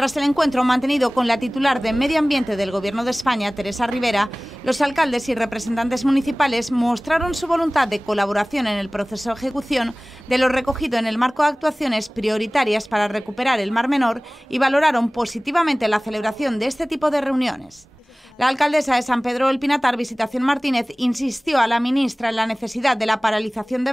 Tras el encuentro mantenido con la titular de Medio Ambiente del Gobierno de España, Teresa Rivera, los alcaldes y representantes municipales mostraron su voluntad de colaboración en el proceso de ejecución de lo recogido en el marco de actuaciones prioritarias para recuperar el Mar Menor y valoraron positivamente la celebración de este tipo de reuniones. La alcaldesa de San Pedro del Pinatar, Visitación Martínez, insistió a la ministra en la necesidad de la paralización de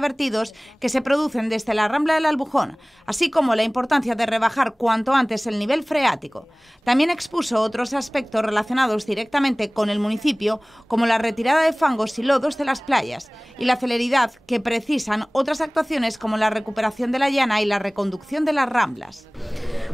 vertidos que se producen desde la Rambla del Albujón, así como la importancia de rebajar cuanto antes el nivel freático. También expuso otros aspectos relacionados directamente con el municipio, como la retirada de fangos y lodos de las playas y la celeridad que precisan otras actuaciones como la recuperación de la llana y la reconducción de las ramblas.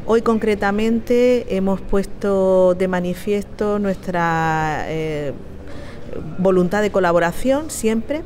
Hoy concretamente hemos puesto de manifiesto nuestra eh, voluntad de colaboración siempre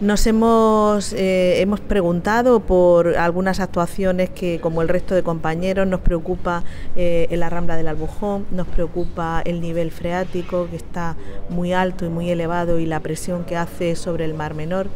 nos hemos, eh, hemos preguntado por algunas actuaciones que, como el resto de compañeros, nos preocupa eh, en la Rambla del Albujón, nos preocupa el nivel freático, que está muy alto y muy elevado, y la presión que hace sobre el Mar Menor.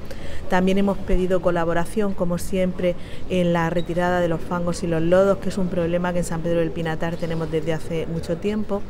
También hemos pedido colaboración, como siempre, en la retirada de los fangos y los lodos, que es un problema que en San Pedro del Pinatar tenemos desde hace mucho tiempo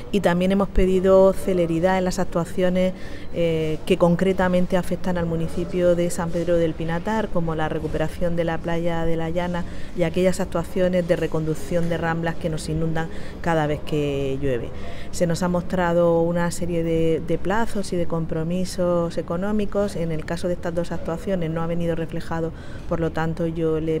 y también hemos pedido celeridad en las actuaciones eh, que concretamente afectan al municipio de San Pedro del Pinatar, como la recuperación de la playa de la Llana y aquellas actuaciones de reconducción de ramblas que nos inundan cada vez que llueve. Se nos ha mostrado una serie de, de plazos y de compromisos económicos. En el caso de estas dos actuaciones no ha venido reflejado, por lo tanto yo le he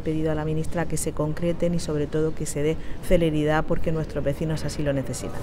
pedido a la ministra que se concreten y sobre todo que se dé celeridad porque nuestros vecinos así lo necesitan.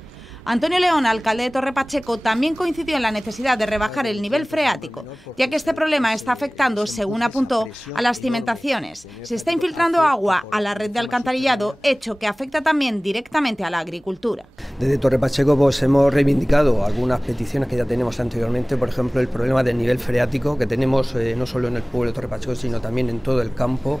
Antonio León, alcalde de Torre Pacheco, también coincidió en la necesidad de rebajar el nivel freático, ya que este problema está afectando, según apuntó, a las cimentaciones. Se está infiltrando agua a la red de alcantarillado, hecho que afecta también directamente a la agricultura. Desde Torre Pacheco pues, hemos reivindicado algunas peticiones que ya tenemos anteriormente, por ejemplo, el problema del nivel freático que tenemos eh, no solo en el pueblo de Torre Pacheco, sino también en todo el campo,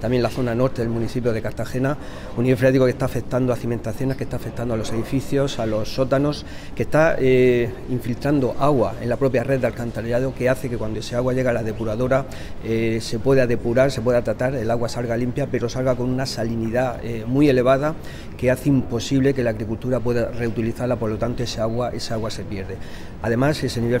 también en la zona norte del municipio de Cartagena, un nivel freático que está afectando a cimentaciones, que está afectando a los edificios, a los sótanos, que está eh, infiltrando agua en la propia red de alcantarillado, que hace que cuando ese agua llega a la depuradora eh, se pueda depurar, se pueda tratar, el agua salga limpia, pero salga con una salinidad muy elevada que hace imposible que la agricultura pueda reutilizarla, por lo tanto ese agua, esa agua se pierde. Además, ese nivel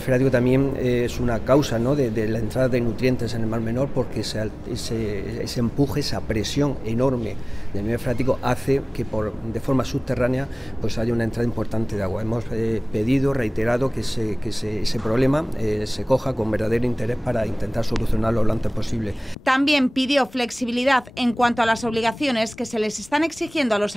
freático también es una causa ¿no? de, la entrada de nutrientes en el mar menor, porque ese, ese, empuje, esa presión enorme del nivel freático hace que por, de forma subterránea pues haya una entrada importante de agua. Hemos eh, pedido, reiterado, que, ese problema eh, se coja con verdadero interés para intentar solucionarlo lo antes posible. También pidió flexibilidad en cuanto a las obligaciones que se les están exigiendo a los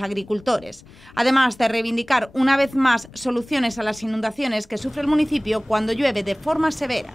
agricultores, además de reivindicar una vez más soluciones a las inundaciones que sufre el municipio cuando llueve de forma severa.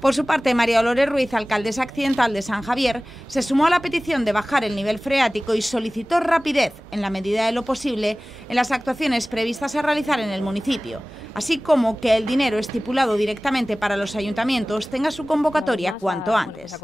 Por su parte, María Olores Ruiz, alcaldesa accidental de San Javier, se sumó a la petición de bajar el nivel freático y solicitó rapidez, en la medida de lo posible, en las actuaciones previstas a realizar en el municipio, así como que el dinero estipulado directamente para los ayuntamientos tenga su convocatoria cuanto antes.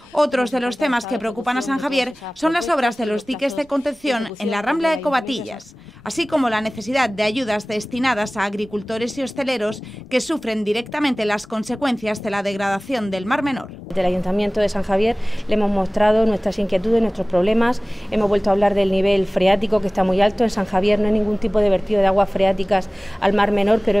Otros de los temas que preocupan a San Javier son las obras de los diques de contención en la Rambla de Cobatillas, así como la necesidad de ayudas destinadas a agricultores y hosteleros que sufren directamente las consecuencias de la degradación degradación del Mar Menor. Del Ayuntamiento de San Javier le hemos mostrado nuestras inquietudes, nuestros problemas, hemos vuelto a hablar del nivel freático que está muy alto, en San Javier no hay ningún tipo de vertido de aguas freáticas al Mar Menor, pero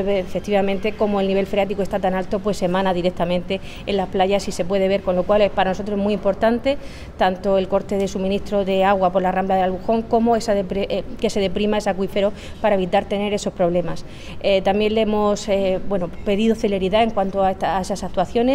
efectivamente como el nivel freático está tan alto, pues emana directamente en las playas y se puede ver, con lo cual es para nosotros muy importante tanto el corte de suministro de agua por la rambla del Albujón como esa eh, que se deprima ese acuífero para evitar tener esos problemas. Eh, también le hemos eh, bueno, pedido celeridad en cuanto a esas actuaciones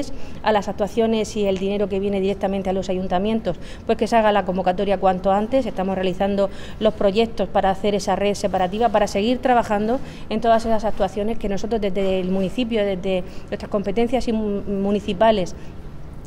a las actuaciones y el dinero que viene directamente a los ayuntamientos, pues que se haga la convocatoria cuanto antes. Estamos realizando los proyectos para hacer esa red separativa, para seguir trabajando en todas esas actuaciones que nosotros desde el municipio, desde nuestras competencias municipales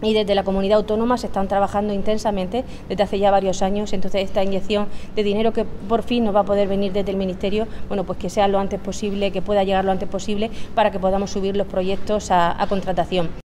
y desde la comunidad autónoma se están trabajando intensamente desde hace ya varios años. Entonces, esta inyección de dinero que por fin nos va a poder venir desde el Ministerio, bueno, pues que sea lo antes posible, que pueda llegar lo antes posible para que podamos subir los proyectos a contratación.